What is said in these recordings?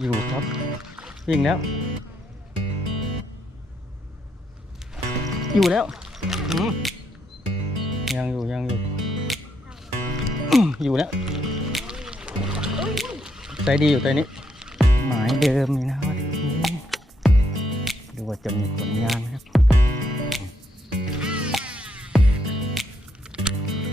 อยู่ครับวิ่งแล้ว อยู่แล้วยังอยู่ยังอยู่อยู่แล้วใจดีอยู่ใจนี้ หมายเดิมนี่นะวันนี้ดูว่าจะมีผลงานครับ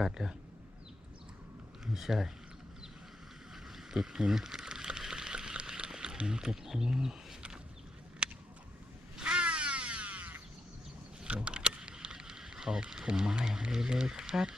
กัดเหรอไม่ใช่ ติดหินหินติดหินโอ้เขาผมมาอย่างนี้เลยครับ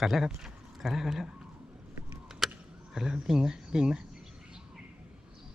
กัดแล้วครับกัดแล้วกัดแล้ว กัดแล้ววิ่งไหมวิ่งไหม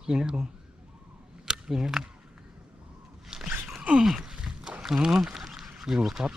วิ่งนะผมวิ่งนะผมอืมอยู่ครับ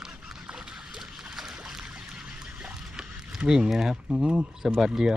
วิ่งเนี่ยนะครับอืมสะบัดเดียว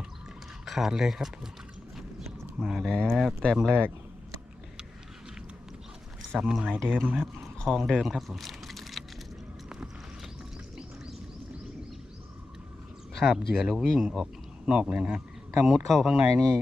ขาดเลยครับผมมาแล้วแต้มแรกสำหมายเดิมครับคลองเดิมครับผมคาบเหยื่อแล้ววิ่งออกนอกเลยนะครับ ถ้ามุดเข้าข้างในนี่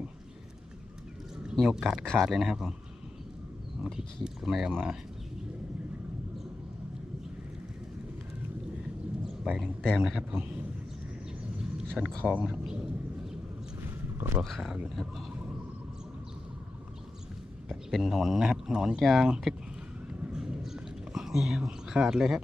มีโอกาสขาดเลยนะครับผมบางที่ขีดก็ไม่ได้เอามา ใบหนึ่งแต้มนะครับผมชันคลองครับตัวก็ขาวอยู่นะครับเป็นหนอนนะครับหนอนยางทึกนี่ขาดเลยครับ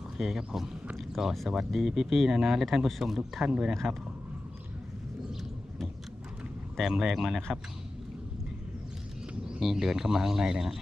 โอเคครับผม ก็สวัสดีพี่ๆนะนะและท่านผู้ชมทุกท่านด้วยนะครับนี่แต้มแรกมานะครับ นี่เดินเข้ามาข้างในเลยนะ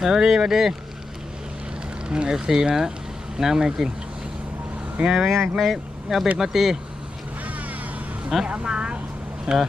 สวัสดีสวัสดี เอฟซีมาแล้วน้ำไม่กินเป็นไงเป็นไงไม่ไม่เอาเบ็ดมาตีฮะเดี๋ยวเอามาเออ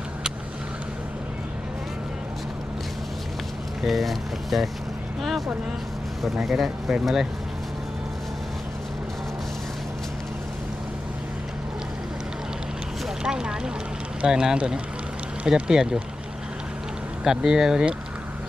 โอเคขอบใจห้าคนนะกดไหนก็ได้เปิดมาเลยเสียใต้น้ำเนี่ยใต้น้ำตัวนี้ก็จะเปลี่ยนอยู่ กัดดีเลยตัวนี้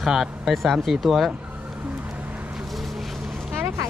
ขาดไปสามสี่ตัวแล้ว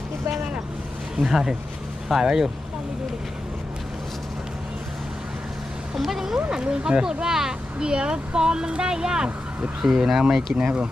แม่ได้ขายคลิปไว้ไหมล่ะได้ถ่ายไว้อยู่ต้องไปดูดิ ผมไปทางนู้นน่ะลุงเขาเออ พูดว่าเหยื่อปลอมมันได้ยากเอฟซีน้ำไม่กินนะครับผม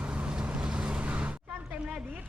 จ้อนเต็มเลยดิฟ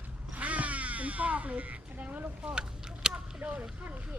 เป็นพอกเลย แสดงว่าลูกพ่อลูกพ่อกระโดดเลยท่านพี่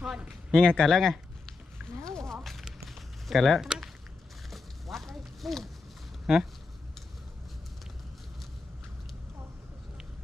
ทอนนี่ไงกัดแล้วไงแล้วเหรอกัดแล้ว วัดเลยปุ้งฮะ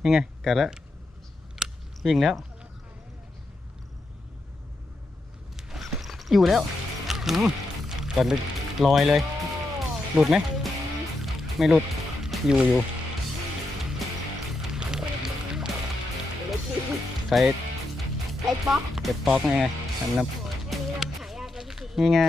นี่ไงกัดแล้ว วิ่งแล้ว อยู่แล้วอืมกัดเลยลอยเลย หลุดไหม ไม่หลุด อยู่อยู่ใส่ไอ้ป๊อกเก็บปอกนี่ไงอันนั้นอันนี้เราหายากแล้วพี่สินี่ไง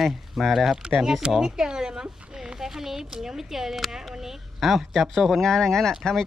มาแล้วครับ แต้มที่สอง ไม่เจอเลยมั้งอืมแต่คันนี้ผมยังไม่เจอเลยนะวันนี้ เอาจับโซ่ผลงานอย่างนั้นอะ ถ้าไม่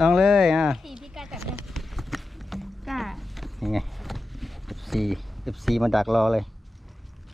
ลองเลยอะพี่พี่กล้าจับยังกล้านี่ไง F4 F4 มาดักรอเลย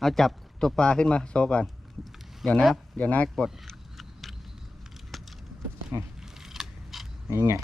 เอาจับตัวปลาขึ้นมาโซก่อน เดี๋ยวนะ เดี๋ยวนะกดอืมนี่ไง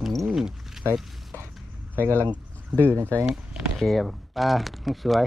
อืมใส่ใส่กำลังดื้อนะใส่นี่โอเคปลาสวย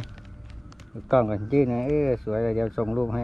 ดูกล้องก่อนยืดนะเออสวยเลยเดี๋ยวส่งรูปให้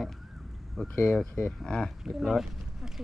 โอเค โอเค อะเรียบร้อยโอเค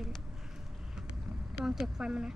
ลองเก็บไฟมันนะ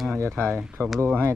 อ่าจะถ่ายส่งรูปให้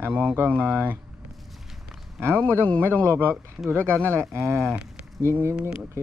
อ่ามองกล้องหน่อย เอาไม่ต้องไม่ต้องหลบหรอกอยู่ด้วยกันนั่นแหละ อ่า ยิ้มยิ้มยิ้มโอเค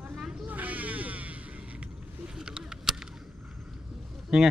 ตอนน้ำท่วมเลยพี่นี่ไง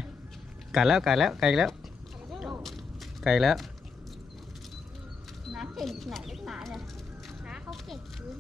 กัดแล้วกัดแล้วไกลแล้วโดไกลแล้ว น้าเก่งไหนเล็กหนาเนี่ยน้าเขาเก่งขึ้น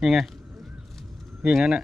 นี่ไงวิ่งแล้วน่ะ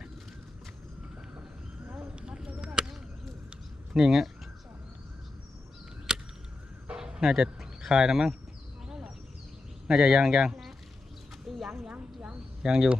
แล้วมัดเลยก็ได้นะนี่ไงน่าจะคลายแล้วมั้งมาได้เหรอน่าจะยังยังนะอียังยังยังยังอยู่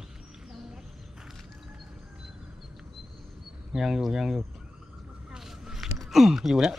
ยังเล็กยังอยู่ยังอยู่เข้าอยู่แล้ว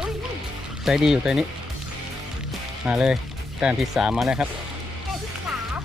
อุ้ยใจดีอยู่ตัวนี้ มาเลยแต้มที่สามมาแล้วครับแค่ที่สาม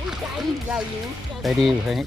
อุ้ยใจใหญ่อยู่ใจดีอยู่ตัวนี้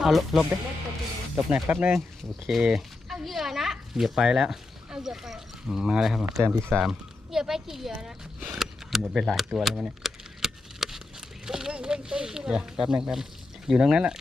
เอาหลบหลบดิหลบหน่อยแป๊บนึงโอเค เอาเหยื่อนะเหยียบไปแล้ว เอาเหยื่อไปอืมมาแล้วครับแต้มที่สามเหยื่อไปกี่เหยื่อนะหมดไปหลายตัวแล้ววันนี้เฮ้ยเฮ้ยเฮ้ยเฮ้ยเดี๋ยวแป๊บนึงแป๊บนึงอยู่ตรงนั้นแหละ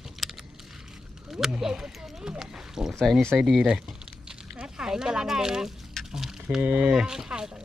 อุ้ยใหญ่กว่าตัวนี้อะโอ้ใส่นี่ใส่ดีเลยนะถ่ายกำลังดีโอเคถ่ายก่อน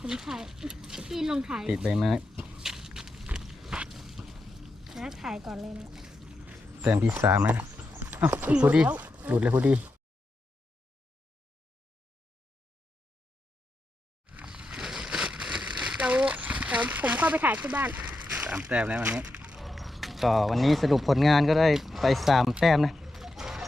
ผมถ่ายพี่ลงถ่ายติดใบไม้นะถ่ายก่อนเลยนะแต้มที่สามนะเอ้าพอดีหลุดเลยพอดี เราเดี๋ยว ผมเข้าไปถ่ายที่บ้านสามแต้มแล้ววันนี้ ก็วันนี้สรุปผลงานก็ได้ไปสามแต้มนะ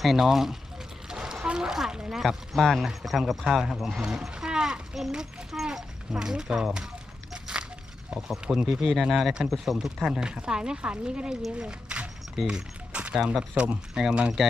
ให้น้องถ้าไม่ถ่ายเลยนะกลับบ้านนะไปทำกับข้าวนะครับผมวันนี้ถ้าเอ็นไม่ถ้าอืสายมไม่ก็ขาดขอขอบคุณพี่ๆนานาและท่านผู้ชมทุกท่านนะครับ สายไม่ขาดนี่ก็ได้เยอะเลย ที่ติดตามรับชมในกำลังใจ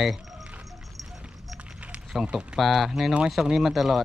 ส่องตกปลาน้อยๆช่องนี้มาตลอด